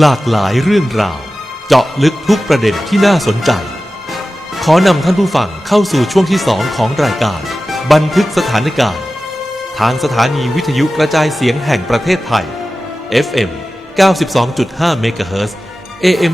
หลากหลายเรื่องราว เจาะลึกทุกประเด็นที่น่าสนใจ ขอนำท่านผู้ฟังเข้าสู่ช่วงที่2ของรายการ บันทึกสถานการณ์ ทางสถานีวิทยุกระจายเสียงแห่งประเทศไทย FM 92.5เมกะเฮิรตซ์ AM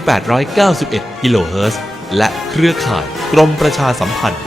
891กิโลเฮิรตซ์และเครือข่ายกรมประชาสัมพันธ์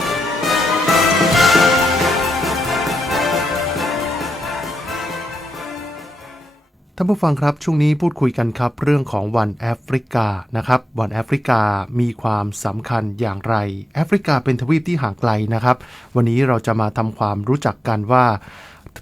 ท่านผู้ฟังครับ ช่วงนี้พูดคุยกันครับ เรื่องของวันแอฟริกานะครับ วันแอฟริกามีความสำคัญอย่างไร แอฟริกาเป็นทวีปที่ห่างไกลนะครับ วันนี้เราจะมาทำความรู้จักกันว่า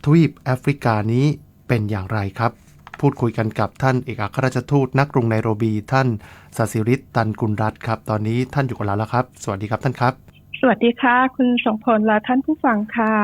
ทวีปแอฟริกานี้เป็นอย่างไรครับ พูดคุยกันกับท่านเอกอัครราชทูตนักกรุงไนโรบี ท่านสศิริตตันกุลรัตน์ครับ ตอนนี้ท่านอยู่กับเราแล้วครับ สวัสดีครับท่านครับ สวัสดีค่ะ คุณสงพลและท่านผู้ฟังค่ะ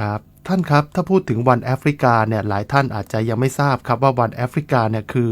ครับ ท่านครับถ้าพูดถึงวันแอฟริกาเนี่ยหลายท่านอาจจะยังไม่ทราบครับว่าวันแอฟริกาเนี่ยคือ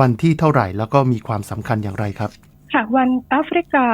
วันที่เท่าไหร่แล้วก็มีความสำคัญอย่างไรครับค่ะวันแอฟริกา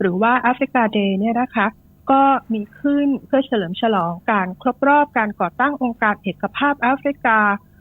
หรือว่าแอฟริกาเดย์เนี่ยนะคะ ก็มีขึ้นเพื่อเฉลิมฉลองการครบรอบการก่อตั้งองค์การเอกภาพแอฟริกา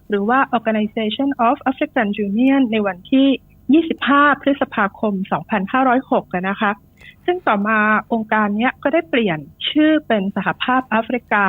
หรือว่า Organization of African Union ในวันที่ 25 พฤษภาคม 2506 กันนะคะ ซึ่งต่อมาองค์การนี้ก็ได้เปลี่ยนชื่อเป็นสหภาพแอฟริกา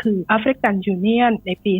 คือ African Union ในปี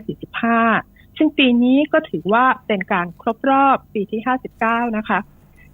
2545 ซึ่งปีนี้ก็ถือว่าเป็นการครบรอบปีที่ 59 นะคะ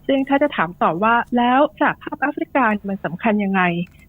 ซึ่งถ้าจะถามต่อว่าแล้วสหภาพแอฟริกามันสำคัญยังไง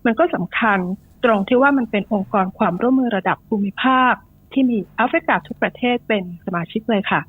มันก็สำคัญตรงที่ว่ามันเป็นองค์กรความร่วมมือระดับภูมิภาค ที่มีแอฟริกาทุกประเทศเป็นสมาชิกเลยค่ะ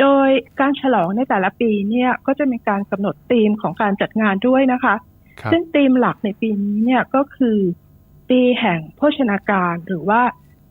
โดยการฉลองในแต่ละปีเนี่ยก็จะมีการกำหนดธีมของการจัดงานด้วยนะคะครับซึ่งธีมหลักในปีนี้เนี่ยก็คือ ปีแห่งโภชนาการ หรือว่า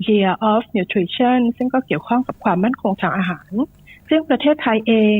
Year of Nutrition ซึ่งก็เกี่ยวข้องกับความมั่นคงทางอาหาร ซึ่งประเทศไทยเอง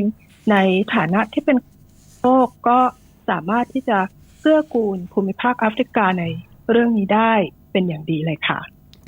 ในฐานะที่เป็นโลกก็สามารถที่จะเกื้อกูลภูมิภาคแอฟริกาในเรื่องนี้ได้เป็นอย่างดีเลยค่ะ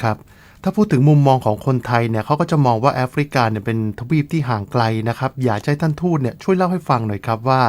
ครับ ถ้าพูดถึงมุมมองของคนไทยเนี่ยเขาก็จะมองว่าแอฟริกาเนี่ยเป็นทวีปที่ห่างไกลนะครับ อยากให้ท่านทูตเนี่ยช่วยเล่าให้ฟังหน่อยครับว่า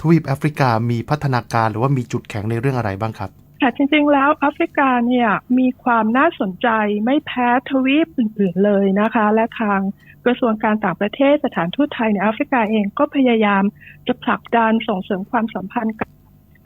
ทวีปแอฟริกามีพัฒนาการหรือว่ามีจุดแข็งในเรื่องอะไรบ้างครับ ค่จริงๆ แล้วแอฟริกาเนี่ยมีความน่าสนใจไม่แพ้ทวีปอื่นๆเลยนะคะ และทางกระทรวงการต่างประเทศสถานทูตไทยในแอฟริกาเองก็พยายามจะผลักดันส่งเสริมความสัมพันธ์กับ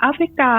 แอฟริกา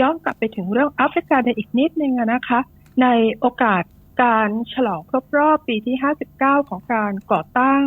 ย้อนกลับไปถึงเรื่องแอฟริกาในอีกนิดนึงนะคะ ในโอกาสการฉลองครบรอบปีที่ 59 ของการก่อตั้ง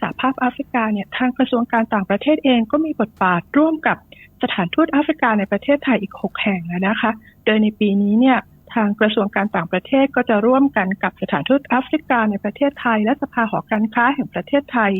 สหภาพแอฟริกาเนี่ยทางกระทรวงการต่างประเทศเองก็มีบทบาทร่วมกับสถานทูตแอฟริกาในประเทศไทยอีก 6 แห่งนะคะ ดยในปีนี้เนี่ยทางกระทรวงการต่างประเทศก็จะร่วมกันกับสถานทูตแอฟริกาในประเทศไทย และสภาหอการค้าแห่งประเทศไทย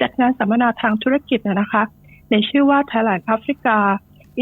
จัดงานสัมมนาทางธุรกิจนะคะ ในชื่อว่า Thailand Africa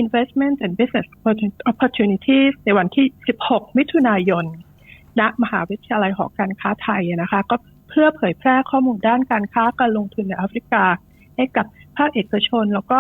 Investment and Business Opportunities ในวันที่ 16 มิถุนายน ณ มหาวิทยาลัยหอการค้าไทยนะคะ ก็เพื่อเผยแพร่ข้อมูลด้านการค้าการลงทุนในแอฟริกา ให้กับภาคเอกชน แล้วก็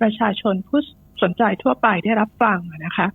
ประชาชนผู้สนใจทั่วไปได้รับฟังนะคะ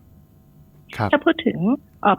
ถ้าพูดถึง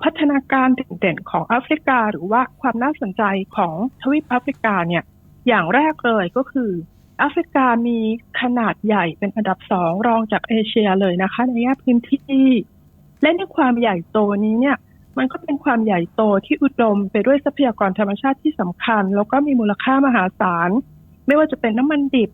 พัฒนาการเด่นๆของแอฟริกา หรือว่าความน่าสนใจของทวีปแอฟริกาเนี่ยอย่างแรกเลยก็คือแอฟริกามีขนาดใหญ่เป็นอันดับสองรองจากเอเชียเลยนะคะ ในแง่พื้นที่ และในความใหญ่โตนี้เนี่ย มันก็เป็นความใหญ่โตที่อุดมไปด้วยทรัพยากรธรรมชาติที่สำคัญ แล้วก็มีมูลค่ามหาศาล ไม่ว่าจะเป็นน้ำมันดิบ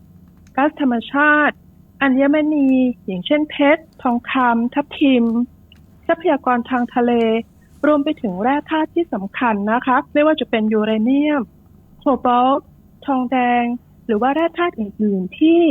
ก๊าซธรรมชาติ อัญมณี อย่างเช่นเพชร ทองคำทับทิม ทรัพยากรทางทะเล รวมไปถึงแร่ธาตุที่สำคัญนะคะ ไม่ว่าจะเป็นยูเรเนียม โคบอลต์ทองแดง หรือว่าแร่ธาตุอื่น ๆ ที่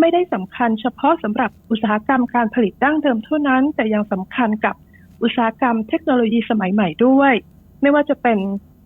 ไม่ได้สำคัญเฉพาะสำหรับอุตสาหกรรมการผลิตดั้งเดิมเท่านั้น แต่ยังสำคัญกับอุตสาหกรรมเทคโนโลยีสมัยใหม่ด้วย ไม่ว่าจะเป็น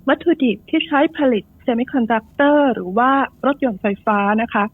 วัตถุดิบที่ใช้ผลิตเซมิคอนดักเตอร์หรือว่ารถยนต์ไฟฟ้านะคะ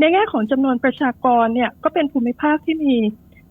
ในแง่ของจำนวนประชากรเนี่ยก็เป็นภูมิภาคที่มี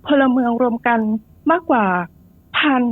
พลเมืองรวมกันมากกว่า พัน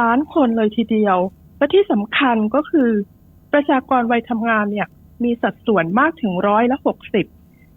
ล้านคนเลยทีเดียว และที่สำคัญก็คือ ประชากรวัยทำงานเนี่ยมีสัดส่วนมากถึงร้อยละหกสิบ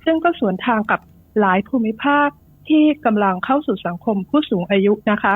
ซึ่งก็สวนทางกับหลายภูมิภาคที่กำลังเข้าสู่สังคมผู้สูงอายุนะคะ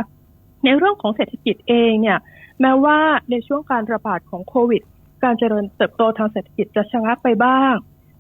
ในเรื่องของเศรษฐกิจเองเนี่ย แม้ว่าในช่วงการระบาดของโควิด การเจริญเติบโตทางเศรษฐกิจจะชะงักไปบ้าง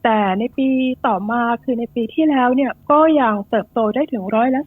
แต่ในปีต่อมาคือในปีที่แล้วเนี่ยก็ยังเติบโตได้ถึงร้อยละ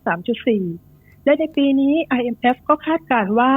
3.4 และในปีนี้ IMF ก็คาดการว่า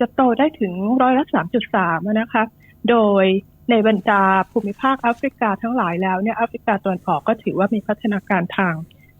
จะโตได้ถึงร้อยละ 3.3 นะคะ โดยในบรรดาภูมิภาคแอฟริกาทั้งหลายแล้วเนี่ยแอฟริกาตะวันออกก็ถือว่ามีพัฒนาการทาง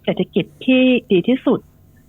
เศรษฐกิจที่ดีที่สุด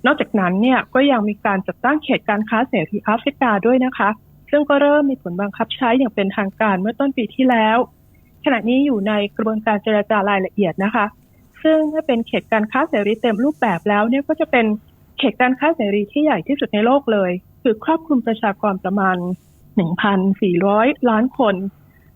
นอกจากนั้นเนี่ยก็ยังมีการจัดตั้งเขตการค้าเสรีแอฟริกาด้วยนะคะ ซึ่งก็เริ่มมีผลบังคับใช้อย่างเป็นทางการเมื่อต้นปีที่แล้ว ขณะนี้อยู่ในกระบวนการเจรจารายละเอียดนะคะ ซึ่งถ้าเป็นเขตการค้าเสรีเต็มรูปแบบแล้วเนี่ยก็จะเป็น เขตการค้าเสรีที่ใหญ่ที่สุดในโลกเลย คือครอบคลุมประชากรประมาณ 1,400 ล้านคน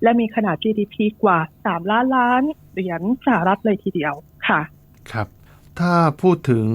และมีขนาด GDP กว่า 3 ล้านล้านเหรียญสหรัฐเลยทีเดียวค่ะ ครับ ถ้าพูดถึง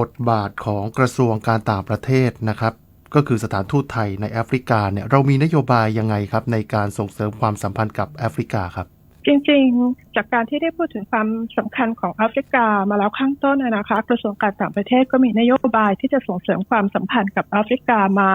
บทบาทของกระทรวงการต่างประเทศนะครับ ก็คือสถานทูตไทยในแอฟริกาเนี่ยเรามีนโยบายยังไงครับ ในการส่งเสริมความสัมพันธ์กับแอฟริกาครับ จริงๆ จากการที่ได้พูดถึงความสำคัญของแอฟริกามาแล้วข้างต้นนะคะ กระทรวงการต่างประเทศก็มีนโยบายที่จะส่งเสริมความสัมพันธ์กับแอฟริกามา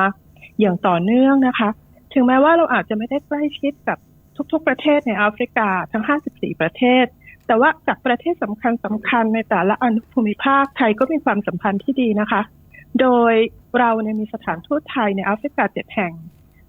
อย่างต่อเนื่องนะคะ ถึงแม้ว่าเราอาจจะไม่ได้ใกล้ชิดกับทุกๆ ประเทศในแอฟริกาทั้ง 54 ประเทศ แต่ว่าจากประเทศสำคัญสำคัญในแต่ละอนุภูมิภาคไทยก็มีความสัมพันธ์ที่ดีนะคะ โดยเราเนี่ยมีสถานทูตไทยในแอฟริกาเจ็ดแห่ง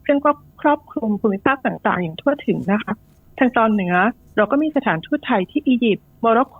ซึ่งก็ครอบคลุมภูมิภาคต่างๆ อย่างทั่วถึงนะคะ ทางตอนเหนือเราก็มีสถานทูตไทยที่อียิปต์โมร็อกโก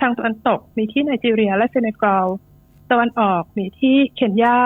ทางตะวันตกมีที่ไนจีเรียและเซเนกัลตะวันออกมีที่เคนยา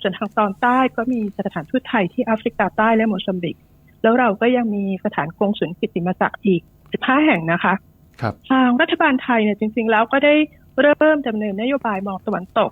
ส่วนทางตอนใต้ก็มีสถานทูตไทยที่แอฟริกาใต้และโมซัมบิก แล้วเราก็ยังมีสถานกงสุลกิตติมศักดิ์อีก 15 แห่งนะคะครับทางรัฐบาลไทยเนี่ยจริง ๆ แล้วก็ได้เริ่มดำเนินนโยบายมองตะวันตก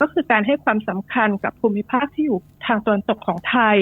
ก็คือการให้ความสำคัญกับภูมิภาคที่อยู่ทางตะวันตกของไทย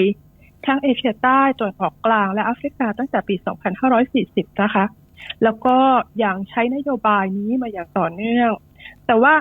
ทั้งเอเชียใต้ตะวันออกกลาง และแอฟริกาตั้งแต่ปี 2540 นะคะ แล้วก็อยังใช้นโยบายนี้มาอย่างต่อเนื่อง แต่ว่า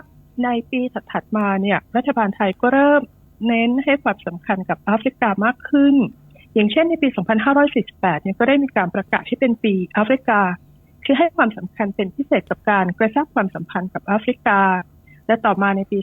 ในปีถัดๆมาเนี่ย รัฐบาลไทยก็เริ่มเน้นให้ความสำคัญกับแอฟริกามากขึ้น อย่างเช่นในปี 2548 เนี่ยก็ได้มีการประกาศให้เป็นปีแอฟริกา คือให้ความสำคัญเป็นพิเศษกับการกระชับความสัมพันธ์กับแอฟริกา และต่อมาในปี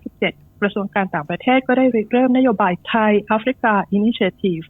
2557 ระทรวงการต่างประเทศก็ได้ริเริ่มนโยบายไทยแอฟริกาอินิเชทีฟ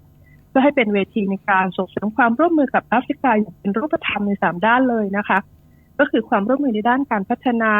เพื่อให้เป็นเวทีในการส่งเสริมความร่วมมือกับแอฟริกาอย่างเป็นรูปธรรมใน3ด้านเลยนะคะ ก็คือความร่วมมือในด้านการพัฒนา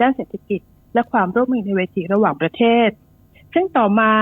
ด้านเศรษฐกิจ และความร่วมมือในเวทีระหว่างประเทศ ซึ่งต่อมา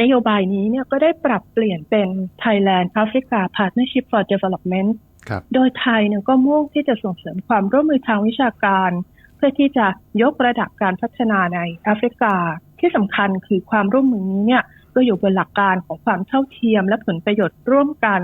นโยบายนี้เนี่ยก็ได้ปรับเปลี่ยนเป็น Thailand Africa Partnership for Development ครับโดยไทยเนี่ยก็มุ่งที่จะส่งเสริมความร่วมมือทางวิชาการ เพื่อที่จะยกระดับการพัฒนาในแอฟริกา ที่สำคัญคือความร่วมมือนี้เนี่ยก็อยู่บนหลักการของความเท่าเทียมและผลประโยชน์ร่วมกัน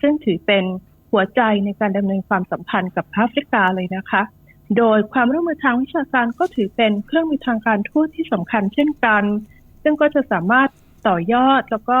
ซึ่งถือเป็นหัวใจในการดำเนินความสัมพันธ์กับแอฟริกาเลยนะคะ โดยความร่วมมือทางวิชาการก็ถือเป็นเครื่องมือทางการทูตที่สำคัญเช่นกัน ซึ่งก็จะสามารถต่อยอดแล้วก็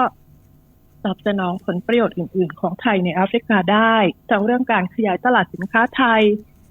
ตอบสนองผลประโยชน์อื่น ๆ ของไทยในแอฟริกาได้ทั้งเรื่องการขยายตลาดสินค้าไทย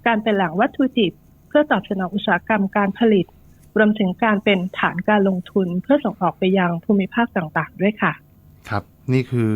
การเป็นแหล่งวัตถุดิบ พื่อตอบสนองอุตสาหกรรมการผลิต รวมถึงการเป็นฐานการลงทุนเพื่อส่งออกไปยังภูมิภาคต่างๆ ด้วยค่ะ ครับ นี่คือ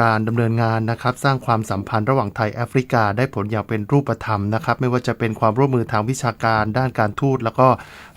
การดำเนินงานนะครับ สร้างความสัมพันธ์ระหว่างไทยแอฟริกาได้ผลอย่างเป็นรูปธรรมนะครับ ไม่ว่าจะเป็นความร่วมมือทางวิชาการ ด้านการทูต แล้วก็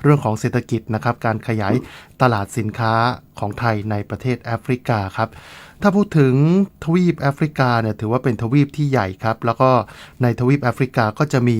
เรื่องของเศรษฐกิจนะครับ การขยายตลาดสินค้าของไทยในประเทศแอฟริกาครับถ้าพูดถึงทวีปแอฟริกาเนี่ยถือว่าเป็นทวีปที่ใหญ่ครับ แล้วก็ในทวีปแอฟริกาก็จะมี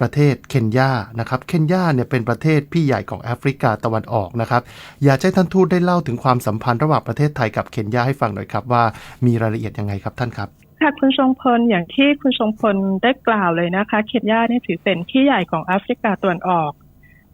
ประเทศเคนยานะครับ เคนยาเนี่ยเป็นประเทศพี่ใหญ่ของแอฟริกาตะวันออกนะครับ อยากให้ท่านทูตได้เล่าถึงความสัมพันธ์ระหว่างประเทศไทยกับเคนยาให้ฟังหน่อยครับว่ามีรายละเอียดยังไงครับท่านครับค่ะคุณทรงพลอย่างที่คุณทรงพลได้กล่าวเลยนะคะ เคนยาเนี่ยถือเป็นที่ใหญ่ของแอฟริกาตะวันออก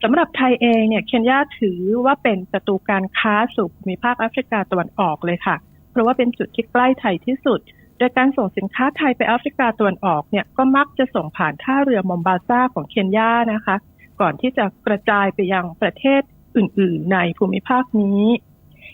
สำหรับไทยเองเนี่ยเคนยาถือว่าเป็นประตูการค้าสู่ภูมิภาคแอฟริกาตะวันออกเลยค่ะ เพราะว่าเป็นจุดที่ใกล้ไทยที่สุด โดยการส่งสินค้าไทยไปแอฟริกาตะวันออกเนี่ยก็มักจะส่งผ่านท่าเรือมอมบาซาของเคนยานะคะ ก่อนที่จะกระจายไปยังประเทศอื่น ๆ ในภูมิภาคนี้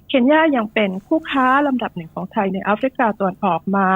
เคนยายังเป็นคู่ค้าลำดับหนึ่งของไทยในแอฟริกาตะวันออกมา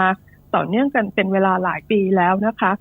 ต่อเนื่องกันเป็นเวลาหลายปีแล้วนะคะ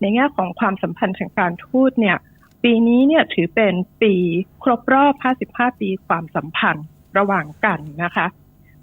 ในแง่ของความสัมพันธ์ทางการทูตเนี่ย ปีนี้เนี่ยถือเป็นปีครบรอบ 55 ปีความสัมพันธ์ระหว่างกันนะคะ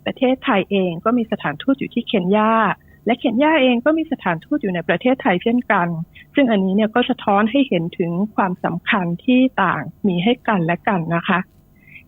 ประเทศไทยเองก็มีสถานทูตอยู่ที่เคนยา และเคนยาเองก็มีสถานทูตอยู่ในประเทศไทยเช่นกัน ซึ่งอันนี้เนี่ยก็สะท้อนให้เห็นถึงความสำคัญที่ต่างมีให้กันและกันนะคะ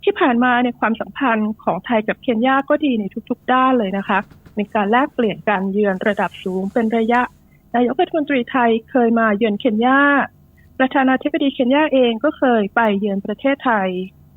ที่ผ่านมาเนี่ยความสัมพันธ์ของไทยกับเคนยาก็ดีในทุกๆ ด้านเลยนะคะมีการแลกเปลี่ยนการเยือนระดับสูงเป็นระยะ นายกรัฐมนตรีไทยเคยมาเยือนเคนยา ประธานาธิบดีเคนยาเองก็เคยไปเยือนประเทศไทย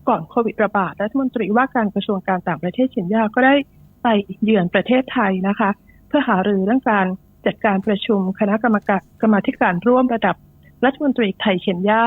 ก่อนโควิดระบาดรัฐมนตรีว่าการกระทรวงการต่างประเทศเคนยาก็ได้ไปเยือนประเทศไทยนะคะ เพื่อหารือเรื่องการจัดการประชุมคณะกรรมการกรรมาธิการร่วมระดับรัฐมนตรีไทยเขียนยา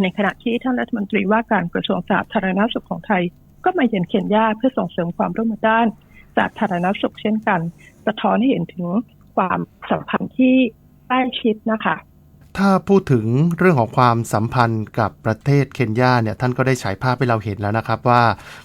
ในขณะที่ท่านรัฐมนตรีว่าการกระทรวงสาธารณสุขของไทย ก็มาเยือนเขียนยาเพื่อส่งเสริมความร่วมมือด้านสาธารณสุขเช่นกัน สะท้อนให้เห็นถึงความสัมพันธ์ที่ใกล้ชิดนะคะ ถ้าพูดถึงเรื่องของความสัมพันธ์กับประเทศเคนยาเนี่ยท่านก็ได้ฉายภาพให้เราเห็นแล้วนะครับว่า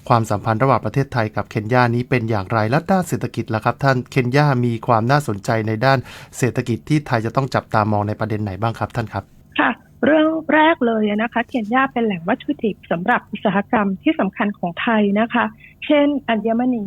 ความสัมพันธ์ระหว่างประเทศไทยกับเคนยานี้เป็นอย่างไรและด้านเศรษฐกิจล่ะครับท่านเคนยามีความน่าสนใจในด้านเศรษฐกิจที่ไทยจะต้องจับตามองในประเด็นไหนบ้างครับท่านครับค่ะเรื่องแรกเลยนะคะเคนยาเป็นแหล่งวัตถุดิบสำหรับอุตสาหกรรมที่สำคัญของไทยนะคะ เช่น อัญมณี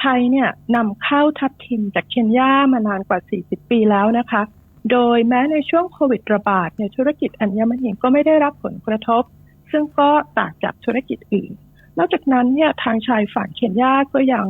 ไทยเนี่ยนำเข้าทับทิมจากเคนยามานานกว่า 40 ปีแล้วนะคะ โดยแม้ในช่วงโควิดระบาดเนี่ยธุรกิจอัญมณีก็ไม่ได้รับผลกระทบ ซึ่งก็ต่างจากธุรกิจอื่น นอกจากนั้นเนี่ยทางชายฝั่งเคนยาก็ยัง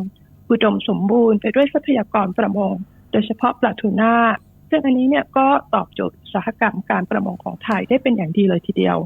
อุดมสมบูรณ์ไปด้วยทรัพยากรประมง โดยเฉพาะปลาทูน่าซึ่งอันนี้เนี่ยก็ตอบโจทย์อุตสาหกรรมการประมงของไทยได้เป็นอย่างดีเลยทีเดียว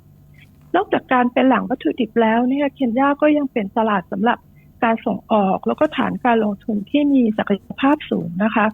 นอกจากการเป็นแหล่งวัตถุดิบแล้วเนี่ยเคนยาก็ยังเป็นตลาดสำหรับการส่งออกแล้วก็ฐานการลงทุนที่มีศักยภาพสูงนะคะ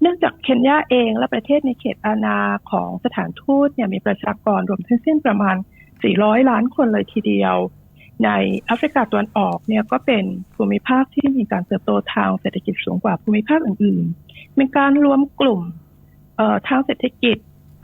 เนื่องจากเคนยาเองและประเทศในเขตอาณาของสถานทูตเนี่ยมีประชากรรวมทั้งสิ้นประมาณ 400 ล้านคนเลยทีเดียว ในแอฟริกาตะวันออกเนี่ยก็เป็นภูมิภาคที่มีการเติบโตทางเศรษฐกิจสูงกว่าภูมิภาคอื่นๆเป็นการรวมกลุ่มทางเศรษฐกิจ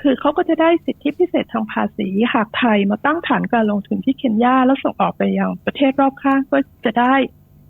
คือเขาก็จะได้สิทธิพิเศษทางภาษีหากไทยมาตั้งฐานการลงทุนที่เคนยาแล้วส่งออกไปยังประเทศรอบข้างก็จะได้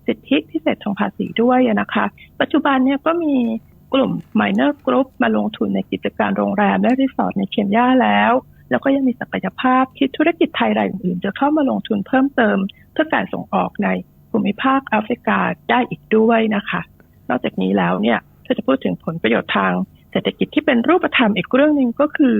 สิทธิพิเศษทางภาษีด้วยนะคะ ปัจจุบันเนี่ยก็มี กลุ่ม minor group มาลงทุนในกิจการโรงแรมและรีสอร์ทในเคนยาแล้ว แล้วก็ยังมีศักยภาพที่ธุรกิจไทยรายอื่นจะเข้ามาลงทุนเพิ่มเติม เพื่อการส่งออกในภูมิภาคแอฟริกาได้อีกด้วยนะคะ นอกจากนี้แล้วเนี่ยถ้าจะพูดถึงผลประโยชน์ทางเศรษฐกิจที่เป็นรูปธรรมอีกเรื่องหนึ่งก็คือ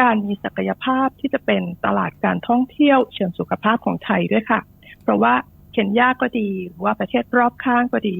การมีศักยภาพที่จะเป็นตลาดการท่องเที่ยวเชิงสุขภาพของไทยด้วยค่ะ เพราะว่าเคนยาก็ดีหรือว่าประเทศรอบข้างก็ดี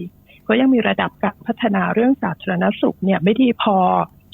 ก็ยังมีระดับการพัฒนาเรื่องสาธารณสุขเนี่ยไม่ดีพอ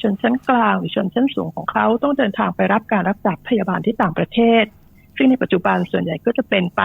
ชนชั้นกลางหรือชนชั้นสูงของเขาต้องเดินทางไปรับการรักษาพยาบาลที่ต่างประเทศ ซึ่งในปัจจุบันส่วนใหญ่ก็จะเป็นไป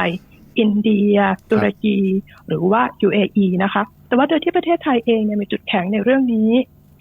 อินเดีย ตุรกี หรือว่า UAE นะคะ แต่ว่าโดยที่ประเทศไทยเองเนี่ยมีจุดแข็งในเรื่องนี้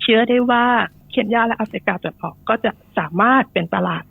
เชื่อได้ว่าเคนยาและแอฟริกาตะวันออกก็จะสามารถเป็นตลาด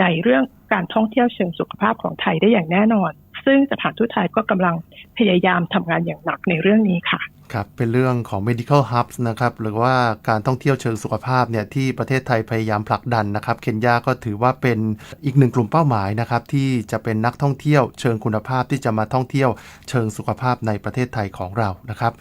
ในเรื่องการท่องเที่ยวเชิงสุขภาพของไทยได้อย่างแน่นอน ซึ่งสถานทูตไทยก็กำลังพยายามทำงานอย่างหนักในเรื่องนี้ค่ะ ครับเป็นเรื่องของ medical hubs นะครับหรือว่าการท่องเที่ยวเชิงสุขภาพเนี่ยที่ประเทศไทยพยายามผลักดันนะครับเคนยาก็ถือว่าเป็นอีกหนึ่งกลุ่มเป้าหมายนะครับที่จะเป็นนักท่องเที่ยวเชิงคุณภาพที่จะมาท่องเที่ยวเชิงสุขภาพในประเทศไทยของเรานะครับ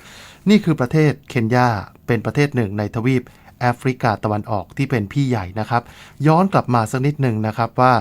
นี่คือประเทศเคนยาเป็นประเทศหนึ่งในทวีปแอฟริกาตะวันออกที่เป็นพี่ใหญ่นะครับย้อนกลับมาสักนิดหนึ่งนะครับว่า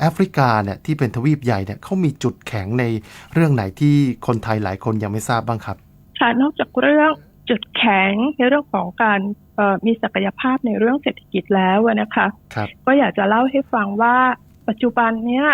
แอฟริกาเนี่ยที่เป็นทวีปใหญ่เนี่ยเขามีจุดแข็งในเรื่องไหนที่คนไทยหลายคนยังไม่ทราบบ้างครับ ค่ะนอกจากเรื่องจุดแข็งในเรื่องของการเอ่อมีศักยภาพในเรื่องเศรษฐกิจแล้วอะนะคะครับก็อยากจะเล่าให้ฟังว่าปัจจุบันเนี้ย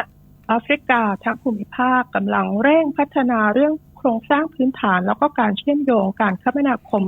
แอฟริกาทั้งภูมิภาคกำลังเร่งพัฒนาเรื่องโครงสร้างพื้นฐาน แล้วก็การเชื่อมโยงการคมนาคม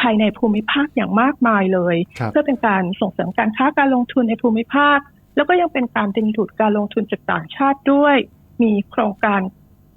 ภายในภูมิภาคอย่างมากมายเลยครับเพื่อเป็นการส่งเสริมการค้าการลงทุนในภูมิภาค แล้วก็ยังเป็นการดึงดูดการลงทุนจากต่างชาติด้วย มีโครงการ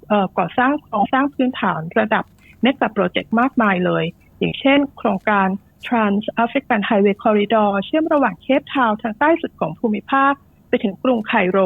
เอ่อก่อสร้างโครงสร้างพื้นฐานระดับ เมกะโปรเจกต์มากมายเลย อย่างเช่น โครงการ Trans African Highway Corridor เชื่อมระหว่างเคปทาวน์ทางใต้สุดของภูมิภาค ไปถึงกรุงไคโร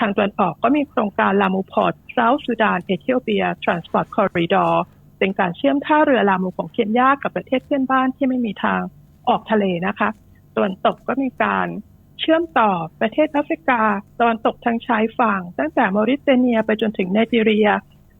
ทางตะวันออกก็มีโครงการลามูพอร์ตเซาท์สุดานเอธิโอเปีย Transport Corridor เป็นการเชื่อมท่าเรือลามูของเคนยากับประเทศเพื่อนบ้านที่ไม่มีทางออกทะเลนะคะตะวันตกก็มีการเชื่อมต่อประเทศแอฟริกาตะวันตกทางชายฝั่ง ตั้งแต่มอริเตเนียไปจนถึงไนจีเรีย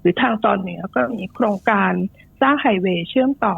รือทางตอนเหนือก็มีโครงการสร้างไฮเวย์เชื่อมต่อ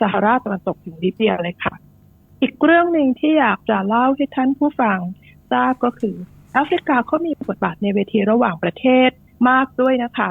ซาฮาราตะวันตกถึงลิเบียเลยค่ะ อีกเรื่องหนึ่งที่อยากจะเล่าให้ท่านผู้ฟังทราบก็คือแอฟริกาเขามีบทบาทในเวทีระหว่างประเทศมากด้วยนะคะ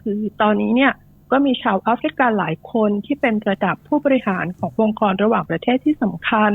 คือตอนนี้เนี่ยก็มีชาวแอฟริกาหลายคนที่เป็นระดับผู้บริหารขององค์กรระหว่างประเทศที่สำคัญ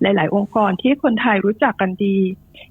หลาย ๆ องค์กรที่คนไทยรู้จักกันดี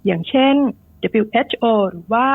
อย่างเช่น WHO หรือว่า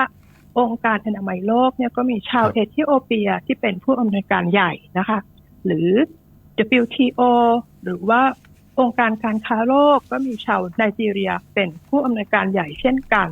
องค์การอนามัยโลกเนี่ยก็มีชาวครับเอธิโอเปียที่เป็นผู้อำนวยการใหญ่นะคะ หรือ WTO หรือว่าองค์การการค้าโลกก็มีชาวไนจีเรียเป็นผู้อำนวยการใหญ่เช่นกัน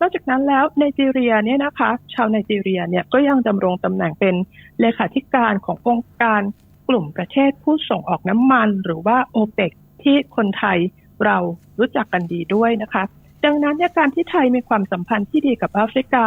นอกจากนั้นแล้วไนจีเรียเนี่ยนะคะ ชาวไนจีเรียเนี่ยก็ยังดำรงตำแหน่งเป็นเลขาธิการขององค์การกลุ่มประเทศผู้ส่งออกน้ำมัน หรือว่าโอเปกที่คนไทยเรารู้จักกันดีด้วยนะคะ ดังนั้นเนี่ยการที่ไทยมีความสัมพันธ์ที่ดีกับแอฟริกา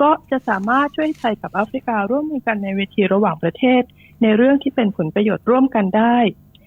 ก็จะสามารถช่วยไทยกับแอฟริการ่วมมือกันในเวทีระหว่างประเทศ ในเรื่องที่เป็นผลประโยชน์ร่วมกันได้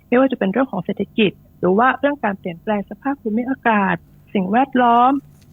ไม่ว่าจะเป็นเรื่องของเศรษฐกิจ หรือว่าเรื่องการเปลี่ยนแปลงสภาพภูมิอากาศ สิ่งแวดล้อม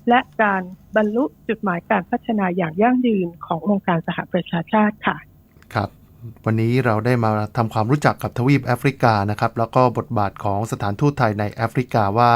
และการบรรลุจุดหมายการพัฒนาอย่างยั่งยืนขององค์การสหประชาชาติค่ะ วันนี้เราได้มาทำความรู้จักกับทวีปแอฟริกานะครับ แล้วก็บทบาทของสถานทูตไทยในแอฟริกาว่า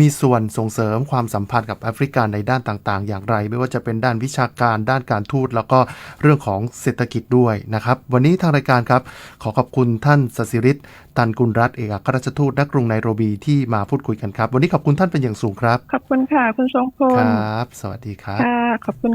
มีส่วนส่งเสริมความสัมพันธ์กับแอฟริกาในด้านต่างๆ อย่างไร ไม่ว่าจะเป็นด้านวิชาการ ด้านการทูตแล้วก็เรื่องของเศรษฐกิจด้วยนะครับ วันนี้ทางรายการครับ ขอขอบคุณท่านสศิริตตันกุลรัตน์เอกอัครราชทูตณกรุงไนโรบีที่มาพูดคุยกันครับ วันนี้ขอบคุณท่านเป็นอย่างสูงครับขอบคุณค่ะคุณทรงพคลรับ สวัสดีครับค่ะขอบคุณ